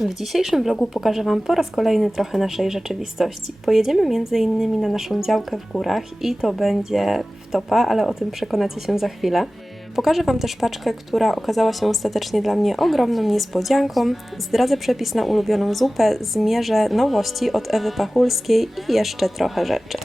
W dzisiejszym vlogu pokażę Wam po raz kolejny trochę naszej rzeczywistości. Pojedziemy m.in. na naszą działkę w górach i to będzie wtopa, ale o tym przekonacie się za chwilę. Pokażę Wam też paczkę, która okazała się ostatecznie dla mnie ogromną niespodzianką. Zdradzę przepis na ulubioną zupę, zmierzę nowości od Ewy Pachulskiej i jeszcze trochę rzeczy.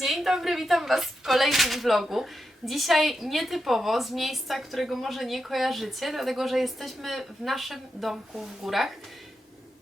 Dzień dobry, witam Was w kolejnym vlogu. Dzisiaj nietypowo z miejsca, którego może nie kojarzycie, dlatego że jesteśmy w naszym domku w górach.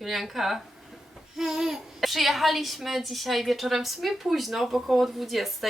Julianka. Przyjechaliśmy dzisiaj wieczorem w sumie późno, bo około 20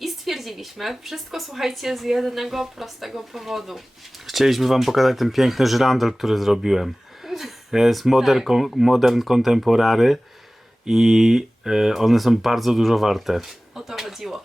i stwierdziliśmy, wszystko słuchajcie z jednego prostego powodu. Chcieliśmy wam pokazać ten piękny żyrandol, który zrobiłem. Jest modern, Tak. kon- modern contemporary i e, one są bardzo dużo warte. O to chodziło.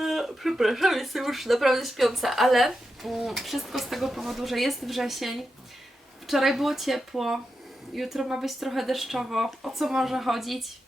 E, Przepraszam, jestem już naprawdę śpiąca, ale mm, wszystko z tego powodu, że jest wrzesień. Wczoraj było ciepło, jutro ma być trochę deszczowo. O co może chodzić?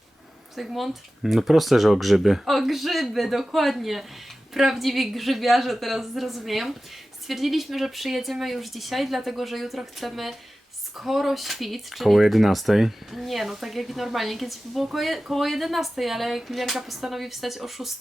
Zygmunt? No proste, że o grzyby. O grzyby, dokładnie. Prawdziwi grzybiarze teraz zrozumieją. Stwierdziliśmy, że przyjedziemy już dzisiaj, dlatego że jutro chcemy skoro świt, czyli Koło 11. nie, no tak jak normalnie. Kiedyś było koło, je- koło 11, ale jak Julianka postanowi wstać o 6,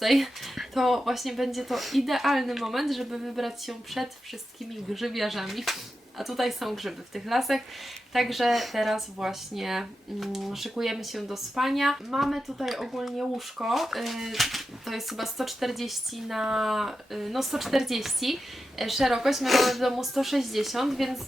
to właśnie będzie to idealny moment, żeby wybrać się przed wszystkimi grzybiarzami. A tutaj są grzyby w tych lasach. Także teraz właśnie mm, szykujemy się do spania. Mamy tutaj ogólnie łóżko. y, to jest chyba 140 na. y, no 140 y, szerokość. My mamy w domu 160, więc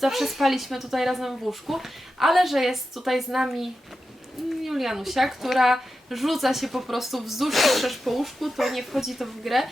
zawsze spaliśmy tutaj razem w łóżku, ale że jest tutaj z nami Julianusia, która rzuca się po prostu wzdłuż i wszerz po łóżku, to nie wchodzi to w grę.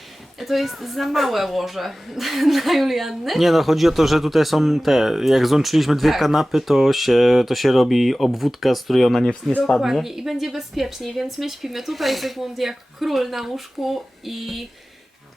To jest za małe łoże dla Julianny. Nie no, chodzi o to, że tutaj są te, jak złączyliśmy dwie Tak. kanapy, to się, to się robi obwódka, z której ona nie, nie Dokładnie spadnie. i będzie bezpiecznie, więc my śpimy tutaj Zygmunt jak król na łóżku i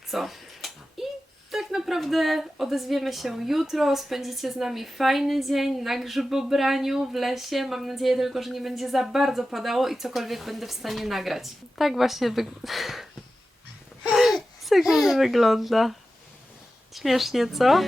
co? Tak naprawdę odezwiemy się jutro, spędzicie z nami fajny dzień na grzybobraniu w lesie. Mam nadzieję tylko, że nie będzie za bardzo padało i cokolwiek będę w stanie nagrać. Tak właśnie wygląda. Zygmunt wygląda. Śmiesznie, co?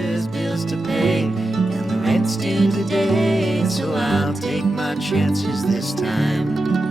Rent's due today, so I'll take my chances this time.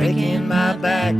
Breaking my back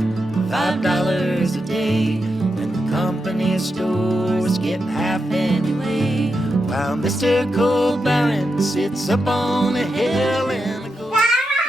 five dollars a day when the company stores get half anyway. While Mr. Cold Baron sits up on a hill in a gold.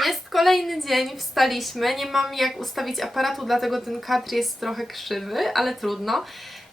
Jest kolejny dzień, wstaliśmy. Nie mam jak ustawić aparatu, dlatego ten kadr jest trochę krzywy, ale trudno.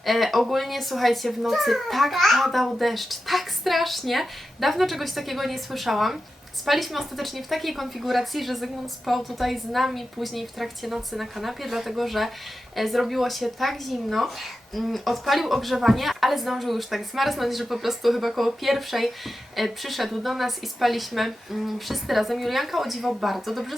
E, ogólnie słuchajcie, w nocy tak padał deszcz, tak strasznie. Dawno czegoś takiego nie słyszałam. Spaliśmy ostatecznie w takiej konfiguracji, że Zygmunt spał tutaj z nami później w trakcie nocy na kanapie, dlatego że e, zrobiło się tak zimno. Mm, Odpalił ogrzewanie, ale zdążył już tak zmarznąć, że po prostu chyba koło pierwszej e, przyszedł do nas i spaliśmy mm, wszyscy razem. Julianka o dziwo bardzo dobrze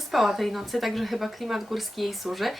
spała tej nocy, także chyba klimat górski jej służy.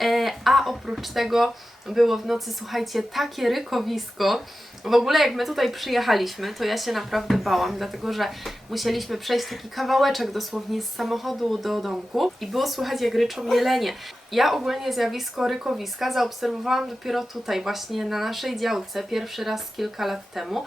E, a oprócz tego było w nocy, słuchajcie, takie rykowisko. W ogóle jak my tutaj przyjechaliśmy, to ja się naprawdę bałam, dlatego że musieliśmy przejść taki kawałeczek dosłownie z samochodu do domku i było słychać jak ryczą jelenie. Ja ogólnie zjawisko rykowiska zaobserwowałam dopiero tutaj, właśnie na naszej działce, pierwszy raz kilka lat temu.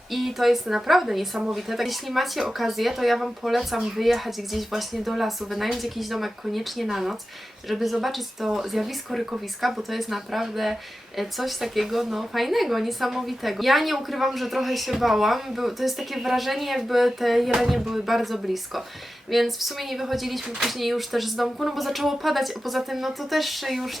I to jest naprawdę niesamowite. Tak, jeśli macie okazję, to ja Wam polecam wyjechać gdzieś właśnie do lasu, wynająć jakiś domek koniecznie na noc, żeby zobaczyć to zjawisko rykowiska, bo to jest naprawdę e, coś takiego no fajnego, niesamowitego. Ja nie ukrywam, że trochę się bałam. To jest takie wrażenie, jakby te jelenie były bardzo blisko. Więc w sumie nie wychodziliśmy później już też z domku, no bo zaczęło padać, a poza tym no to też już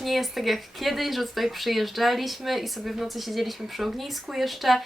nie jest tak jak kiedyś, że tutaj przyjeżdżaliśmy i sobie w nocy siedzieliśmy przy ognisku jeszcze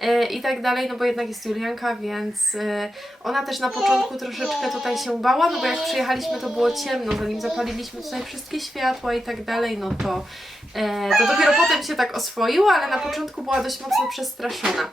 e, i tak dalej, no bo jednak jest Julianka, więc e, ona też na początku troszeczkę tutaj się bała, no bo jak przyjechaliśmy to było ciemno, zanim zapaliliśmy tutaj wszystkie światła i tak dalej, no to, e, to dopiero potem się tak oswoiła, ale na początku była dość mocno przestraszona.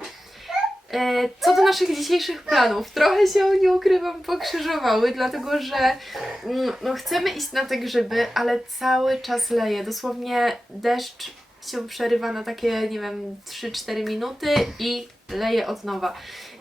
E, Co do naszych dzisiejszych planów, trochę się, nie ukrywam, pokrzyżowały, dlatego że mm, no, chcemy iść na te grzyby, ale cały czas leje. Dosłownie deszcz się przerywa na takie, nie wiem, 3-4 minuty i leje od nowa.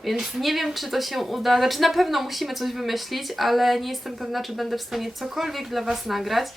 Więc nie wiem, czy to się uda. Znaczy, na pewno musimy coś wymyślić, ale nie jestem pewna, czy będę w stanie cokolwiek dla Was nagrać.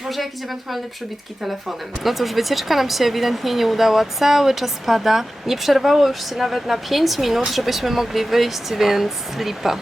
Może jakieś ewentualne przebitki telefonem. No cóż, wycieczka nam się ewidentnie nie udała. Cały czas pada. Nie przerwało już się nawet na 5 minut, żebyśmy mogli wyjść, więc lipa.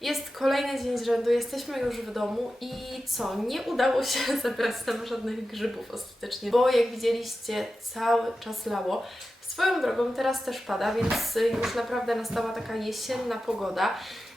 Jest kolejny dzień z rzędu, jesteśmy już w domu i co? Nie udało się zebrać tam żadnych grzybów ostatecznie, bo jak widzieliście, cały czas lało. Swoją drogą teraz też pada, więc już naprawdę nastała taka jesienna pogoda.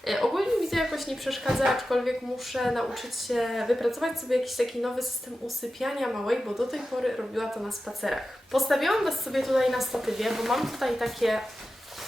Y, Ogólnie mi to jakoś nie przeszkadza, aczkolwiek muszę nauczyć się wypracować sobie jakiś taki nowy system usypiania małej, bo do tej pory robiła to na spacerach. Postawiłam Was sobie tutaj na statywie, bo mam tutaj takie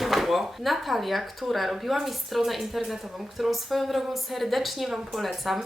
pudło. Natalia, która robiła mi stronę internetową, którą swoją drogą serdecznie Wam polecam.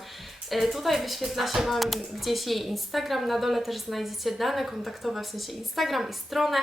E, Tutaj wyświetla się Wam gdzieś jej Instagram, na dole też znajdziecie dane kontaktowe, w sensie Instagram i stronę.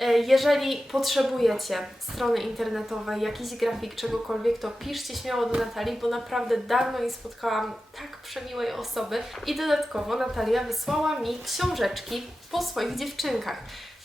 E, Jeżeli potrzebujecie strony internetowej, jakiś grafik, czegokolwiek, to piszcie śmiało do Natalii, bo naprawdę dawno nie spotkałam tak przemiłej osoby. I dodatkowo Natalia wysłała mi książeczki po swoich dziewczynkach.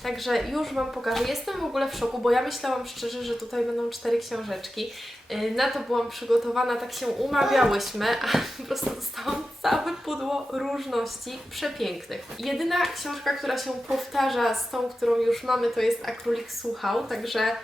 Także już Wam pokażę. Jestem w ogóle w szoku, bo ja myślałam szczerze, że tutaj będą cztery książeczki. Yy, Na to byłam przygotowana, tak się umawiałyśmy, a po prostu dostałam całe pudło różności przepięknych. Jedyna książka, która się powtarza z tą, którą już mamy, to jest A Królik Słuchał, także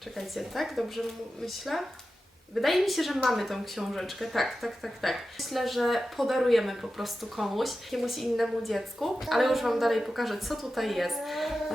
czekajcie, tak? Dobrze myślę? Wydaje mi się, że mamy tą książeczkę. Tak, tak, tak, tak. Myślę, że podarujemy po prostu komuś, jakiemuś innemu dziecku, ale już Wam dalej pokażę, co tutaj jest.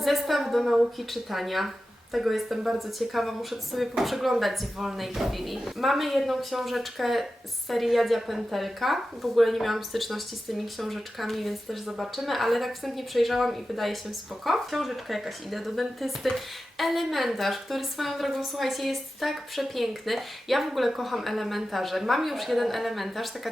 Zestaw do nauki czytania. Tego jestem bardzo ciekawa, muszę to sobie poprzeglądać w wolnej chwili. Mamy jedną książeczkę z serii Jadzia Pętelka. W ogóle nie miałam styczności z tymi książeczkami, więc też zobaczymy, ale tak wstępnie przejrzałam i wydaje się spoko. Książeczka jakaś idę do dentysty. Elementarz, który swoją drogą, słuchajcie, jest tak przepiękny. Ja w ogóle kocham elementarze. Mam już jeden elementarz, taka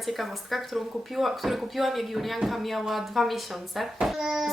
ciekawostka, którą kupiła, który kupiłam jak Julianka miała dwa miesiące.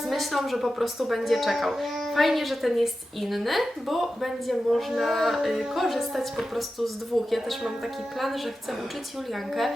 Z myślą, że po prostu będzie czekał. Fajnie, że ten jest inny, bo będzie można y, korzystać po prostu z dwóch. Ja też mam taki plan, że chcę uczyć Juliankę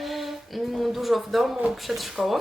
mm, dużo w domu, przed szkołą.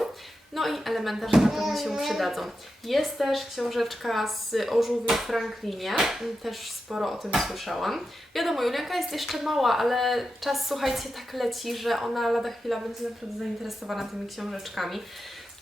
No i elementarze na pewno się przydadzą. Jest też książeczka z o Franklinie. Też sporo o tym słyszałam. Wiadomo, Julianka jest jeszcze mała, ale czas, słuchajcie, tak leci, że ona lada chwila będzie naprawdę zainteresowana tymi książeczkami.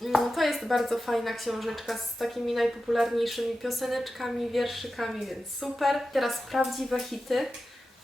No, to jest bardzo fajna książeczka z takimi najpopularniejszymi pioseneczkami, wierszykami, więc super. Teraz prawdziwe hity.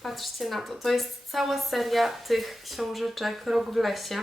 Patrzcie na to. To jest cała seria tych książeczek Rok w lesie.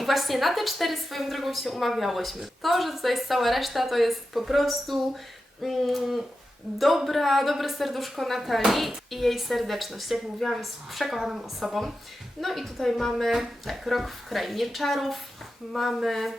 I właśnie na te cztery swoją drogą się umawiałyśmy. To, że tutaj jest cała reszta, to jest po prostu mm, dobra, dobre serduszko Natalii i jej serdeczność. Jak mówiłam, jest przekochaną osobą. No i tutaj mamy tak, Rok w Krainie Czarów, mamy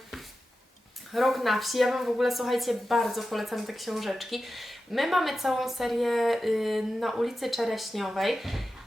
Rok na wsi. Ja Wam w ogóle, słuchajcie, bardzo polecam te książeczki. My mamy całą serię y, na ulicy Czereśniowej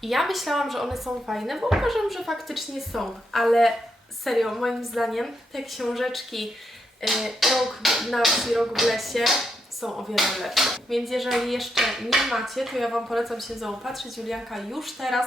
i ja myślałam, że one są fajne, bo uważam, że faktycznie są, ale serio, moim zdaniem te książeczki y, Rok na wsi, Rok w lesie są o wiele lepsze. Więc jeżeli jeszcze nie macie, to ja Wam polecam się zaopatrzyć. Julianka już teraz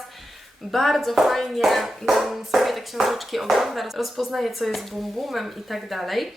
bardzo fajnie mm, sobie te książeczki ogląda, rozpoznaje co jest bum bumem i tak dalej.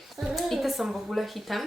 I te są w ogóle hitem.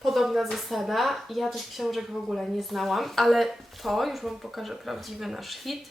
Podobna zasada. Ja tych książek w ogóle nie znałam, ale to już Wam pokażę prawdziwy nasz hit.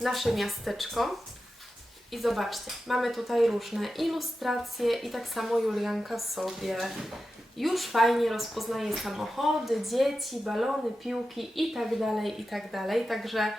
Nasze miasteczko. I zobaczcie, mamy tutaj różne ilustracje i tak samo Julianka sobie już fajnie rozpoznaje samochody, dzieci, balony, piłki i tak dalej, i tak dalej. Także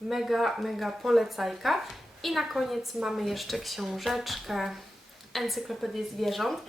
mega, mega polecajka. I na koniec mamy jeszcze książeczkę Encyklopedię Zwierząt.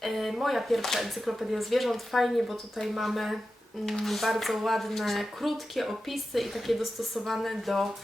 E, Moja pierwsza Encyklopedia Zwierząt. Fajnie, bo tutaj mamy mm, bardzo ładne, krótkie opisy i takie dostosowane do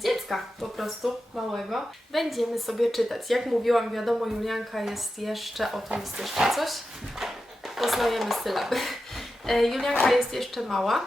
dziecka po prostu małego. Będziemy sobie czytać. Jak mówiłam, wiadomo, Julianka jest jeszcze, o to jest jeszcze coś. Poznajemy sylaby. E, Julianka jest jeszcze mała.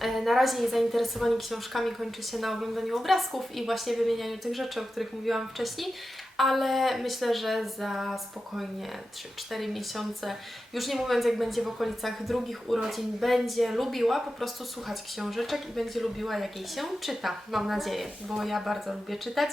E, Na razie jej zainteresowanie książkami kończy się na oglądaniu obrazków i właśnie wymienianiu tych rzeczy, o których mówiłam wcześniej, ale myślę, że za spokojnie 3-4 miesiące, już nie mówiąc jak będzie w okolicach drugich urodzin, będzie lubiła po prostu słuchać książeczek i będzie lubiła jak jej się czyta, mam nadzieję, bo ja bardzo lubię czytać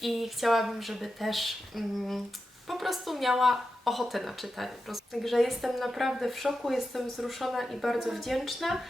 i chciałabym, żeby też mm, po prostu miała ochotę na czytanie. Także jestem naprawdę w szoku, jestem wzruszona i bardzo wdzięczna.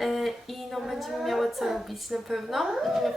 E, I no, będziemy miały co robić na pewno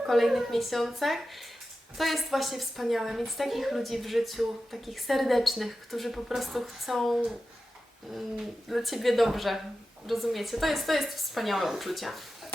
w kolejnych miesiącach. To jest właśnie wspaniałe, mieć takich ludzi w życiu, takich serdecznych, którzy po prostu chcą mm, dla Ciebie dobrze. Rozumiecie? To jest, to jest wspaniałe uczucie.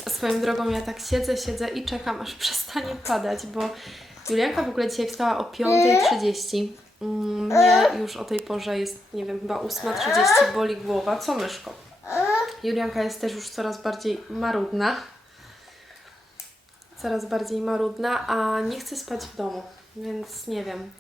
Swoją drogą ja tak siedzę, siedzę i czekam, aż przestanie padać, bo Julianka w ogóle dzisiaj wstała o 5.30. Mm, Mnie już o tej porze jest, nie wiem, chyba 8.30, boli głowa. Co myszko? Julianka jest też już coraz bardziej marudna. Coraz bardziej marudna, a nie chce spać w domu, więc nie wiem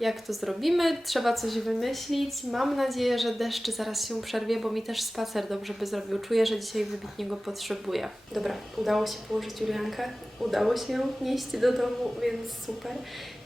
jak to zrobimy. Trzeba coś wymyślić. Mam nadzieję, że deszcz zaraz się przerwie, bo mi też spacer dobrze by zrobił. Czuję, że dzisiaj wybitnie go potrzebuję. Dobra, udało się położyć Juliankę. Udało się ją nieść do domu, więc super.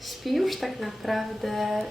Śpi już tak naprawdę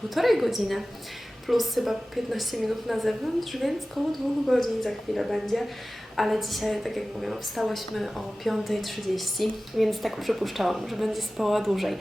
półtorej godziny. Plus chyba 15 minut na zewnątrz, więc koło dwóch godzin za chwilę będzie. Ale dzisiaj, tak jak mówię, no, wstałyśmy o 5.30, więc tak przypuszczałam, że będzie spała dłużej.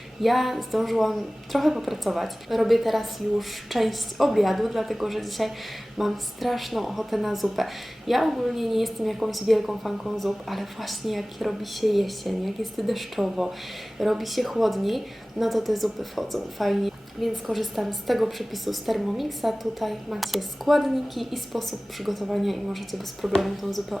Ja zdążyłam trochę popracować. Robię teraz już część obiadu, dlatego że dzisiaj mam straszną ochotę na zupę. Ja ogólnie nie jestem jakąś wielką fanką zup, ale właśnie jak robi się jesień, jak jest deszczowo, robi się chłodniej, no to te zupy wchodzą fajnie. Więc korzystam z tego przepisu z Thermomixa. Tutaj macie składniki i sposób przygotowania i możecie bez problemu tą zupę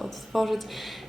odtworzyć.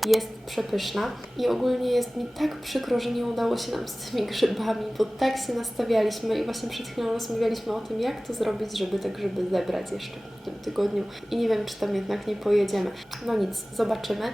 Jest przepyszna i ogólnie jest mi tak przykro, że nie udało się nam z tymi grzybami, bo tak się nastawialiśmy i właśnie przed chwilą rozmawialiśmy o tym, jak to zrobić, żeby te grzyby zebrać jeszcze w tym tygodniu i nie wiem, czy tam jednak nie pojedziemy. No nic, zobaczymy.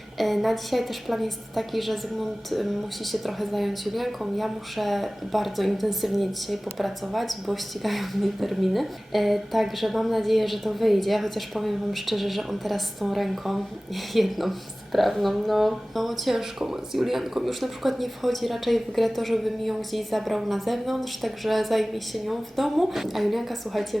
E, Na dzisiaj też plan jest taki, że Zygmunt y, musi się trochę zająć Julianką. Ja muszę bardzo intensywnie dzisiaj popracować, bo ścigają mnie terminy. E, Także mam nadzieję, że to wyjdzie, chociaż powiem Wam szczerze, że on teraz z tą ręką, jedną sprawną, no, no ciężko z Julianką. Już na przykład nie wchodzi raczej w grę to, żeby mi ją gdzieś zabrał na zewnątrz, także zajmie się nią w domu. A Julianka, słuchajcie,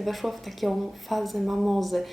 weszła w taką fazę mamozy.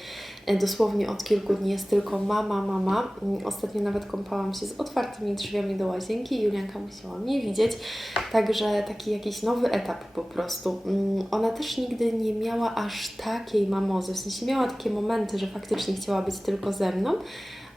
E, Dosłownie od kilku dni jest tylko mama, mama. Mm, Ostatnio nawet kąpałam się z otwartymi drzwiami do łazienki i Julianka musiała mnie widzieć. Także taki jakiś nowy etap po prostu. Mm, Ona też nigdy nie miała aż takiej mamozy. W sensie miała takie momenty, że faktycznie chciała być tylko ze mną,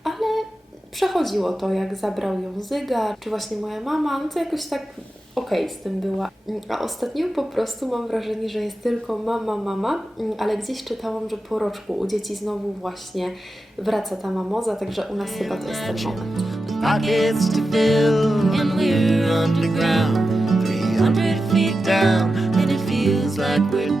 ale przechodziło to, jak zabrał ją Zyga, czy właśnie moja mama, no to jakoś tak okej z tym była. A ostatnio po prostu mam wrażenie, że jest tylko mama, mama, ale gdzieś czytałam, że po roczku u dzieci znowu właśnie wraca ta mamoza, także u nas chyba to jest ten moment. with pockets to fill, and we're underground, 300 feet down, and it feels like we're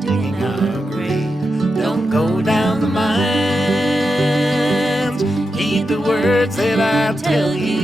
digging our grave. Don't go down the heed the words that I tell you.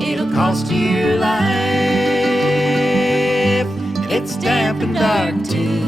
It'll cost you your life, and it's damp and dark too.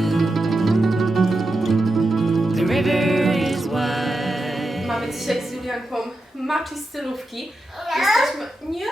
The river is wide. Mamy dzisiaj z Julianką maci stylówki. Jesteśmy... Nie?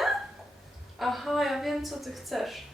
Aha, ja wiem co ty chcesz.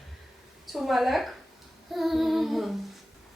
Ciumelek? Mhm.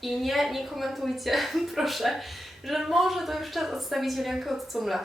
I nie, nie komentujcie, proszę, że może to już czas odstawić Juliankę od cumla.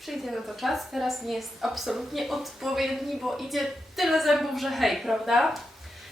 Przyjdzie na to czas, teraz nie jest absolutnie odpowiedni, bo idzie tyle zębów, że hej, prawda?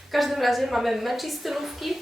W każdym razie mamy meci stylówki,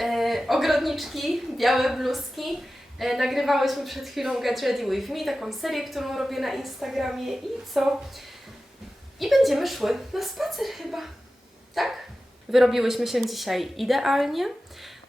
e, ogrodniczki, białe bluzki. E, nagrywałyśmy przed chwilą Get Ready With Me, taką serię, którą robię na Instagramie i co? I będziemy szły na spacer chyba, tak? Wyrobiłyśmy się dzisiaj idealnie.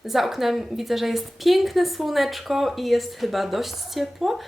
Za oknem widzę, że jest piękne słoneczko i jest chyba dość ciepło.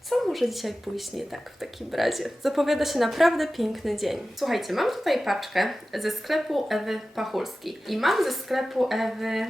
Co może dzisiaj pójść nie tak w takim razie? Zapowiada się naprawdę piękny dzień. Słuchajcie, mam tutaj paczkę ze sklepu Ewy Pachulskiej i mam ze sklepu Ewy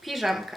piżamkę.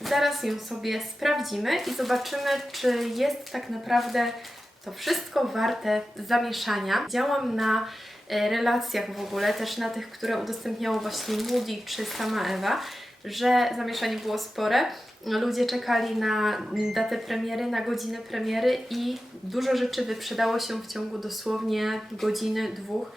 Zaraz ją sobie sprawdzimy i zobaczymy, czy jest tak naprawdę to wszystko warte zamieszania. Działam na e, relacjach w ogóle, też na tych, które udostępniało właśnie Moody czy sama Ewa, że zamieszanie było spore. Ludzie czekali na datę premiery, na godzinę premiery i dużo rzeczy wyprzedało się w ciągu dosłownie godziny, dwóch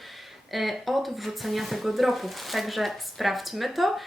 e, od wrzucenia tego dropu. Także sprawdźmy to,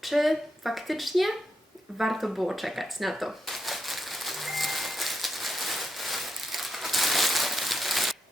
czy faktycznie warto było czekać na to.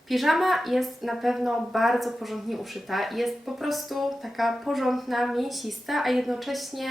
Piżama jest na pewno bardzo porządnie uszyta. Jest po prostu taka porządna, mięsista, a jednocześnie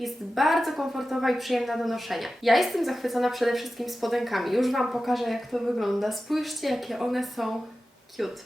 Jest bardzo komfortowa i przyjemna do noszenia. Ja jestem zachwycona przede wszystkim spodenkami. Już Wam pokażę, jak to wygląda. Spójrzcie, jakie one są cute.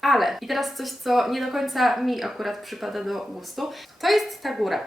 Ale, i teraz coś, co nie do końca mi akurat przypada do gustu, to jest ta góra.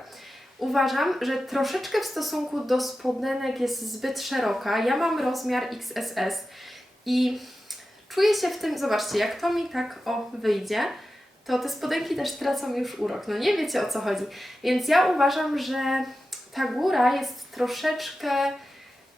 Uważam, że troszeczkę w stosunku do spodenek jest zbyt szeroka. Ja mam rozmiar XSS i czuję się w tym, zobaczcie, jak to mi tak o wyjdzie, to te spodenki też tracą już urok. No nie wiecie o co chodzi. Więc ja uważam, że ta góra jest troszeczkę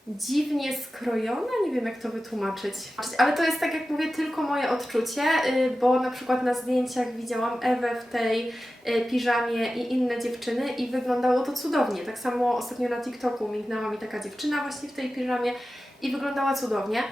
dziwnie skrojona, nie wiem jak to wytłumaczyć. Ale to jest tak jak mówię, tylko moje odczucie, y, bo na przykład na zdjęciach widziałam Ewę w tej y, piżamie i inne dziewczyny i wyglądało to cudownie. Tak samo ostatnio na TikToku mignęła mi taka dziewczyna właśnie w tej piżamie i wyglądała cudownie.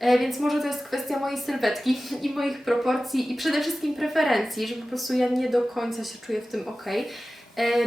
E, Więc może to jest kwestia mojej sylwetki i moich proporcji i przede wszystkim preferencji, że po prostu ja nie do końca się czuję w tym ok.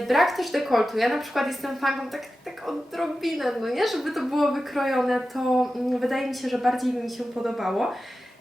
Brak też dekoltu. Ja na przykład jestem fanką tak, tak odrobinę, no nie? Żeby to było wykrojone, to mm, wydaje mi się, że bardziej mi się podobało.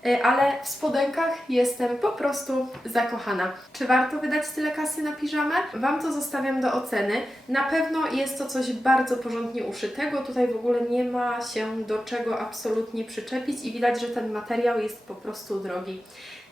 E, Ale w spodenkach jestem po prostu zakochana. Czy warto wydać tyle kasy na piżamę? Wam to zostawiam do oceny. Na pewno jest to coś bardzo porządnie uszytego. Tutaj w ogóle nie ma się do czego absolutnie przyczepić i widać, że ten materiał jest po prostu drogi.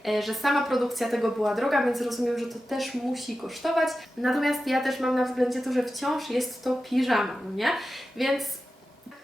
E, Że sama produkcja tego była droga, więc rozumiem, że to też musi kosztować. Natomiast ja też mam na względzie to, że wciąż jest to piżama, no nie? Więc,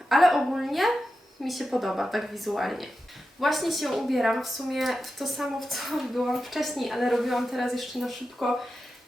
ale ogólnie mi się podoba tak wizualnie. Właśnie się ubieram w sumie w to samo, w co byłam wcześniej, ale robiłam teraz jeszcze na szybko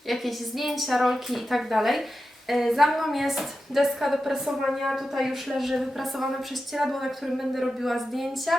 jakieś zdjęcia, rolki i tak dalej. E, Za mną jest deska do prasowania, tutaj już leży wyprasowane prześcieradło, na którym będę robiła zdjęcia,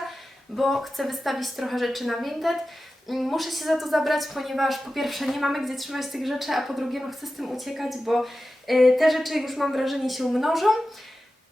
bo chcę wystawić trochę rzeczy na Vinted. Mm, Muszę się za to zabrać, ponieważ po pierwsze nie mamy gdzie trzymać tych rzeczy, a po drugie no chcę z tym uciekać, bo e, te rzeczy już mam wrażenie się mnożą.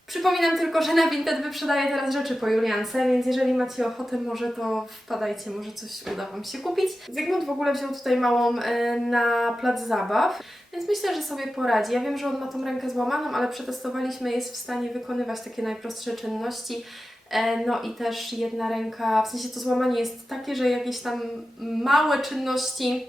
Przypominam tylko, że na Vinted wyprzedaję teraz rzeczy po Juliance, więc jeżeli macie ochotę, może to wpadajcie, może coś uda Wam się kupić. Zygmunt w ogóle wziął tutaj małą e, na plac zabaw, więc myślę, że sobie poradzi. Ja wiem, że on ma tą rękę złamaną, ale przetestowaliśmy, jest w stanie wykonywać takie najprostsze czynności. E, No i też jedna ręka, w sensie to złamanie jest takie, że jakieś tam małe czynności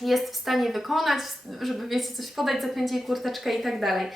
jest w stanie wykonać, żeby wiecie, coś podać, jej kurteczkę i tak dalej.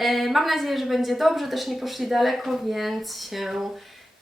E, Mam nadzieję, że będzie dobrze, też nie poszli daleko, więc się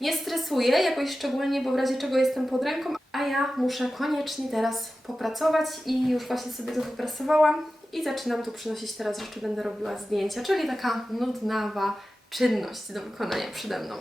nie stresuję jakoś szczególnie, bo w razie czego jestem pod ręką, a ja muszę koniecznie teraz popracować i już właśnie sobie to wyprasowałam i zaczynam tu przynosić teraz rzeczy, będę robiła zdjęcia, czyli taka nudnawa czynność do wykonania przede mną.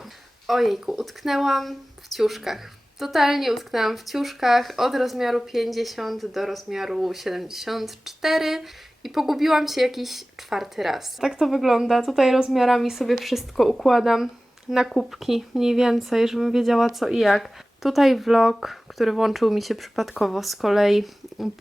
Ojejku, utknęłam w ciuszkach. Totalnie utknęłam w ciuszkach od rozmiaru 50 do rozmiaru 74 i pogubiłam się jakiś czwarty raz. Tak to wygląda. Tutaj rozmiarami sobie wszystko układam na kubki mniej więcej, żebym wiedziała co i jak. Tutaj vlog, który włączył mi się przypadkowo z kolei,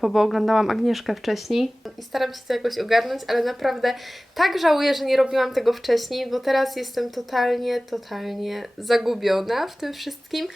bo oglądałam Agnieszkę wcześniej. I staram się to jakoś ogarnąć, ale naprawdę tak żałuję, że nie robiłam tego wcześniej, bo teraz jestem totalnie, totalnie zagubiona w tym wszystkim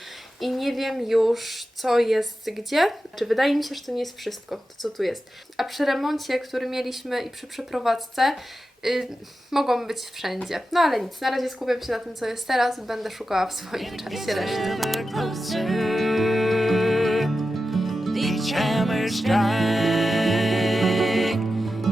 i nie wiem już, co jest gdzie. Czy wydaje mi się, że to nie jest wszystko, to co tu jest. A przy remoncie, który mieliśmy i przy przeprowadzce, Yy, mogą być wszędzie. No ale nic, na razie skupiam się na tym, co jest teraz. Będę szukała w swoim czasie reszty.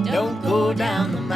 Don't go down the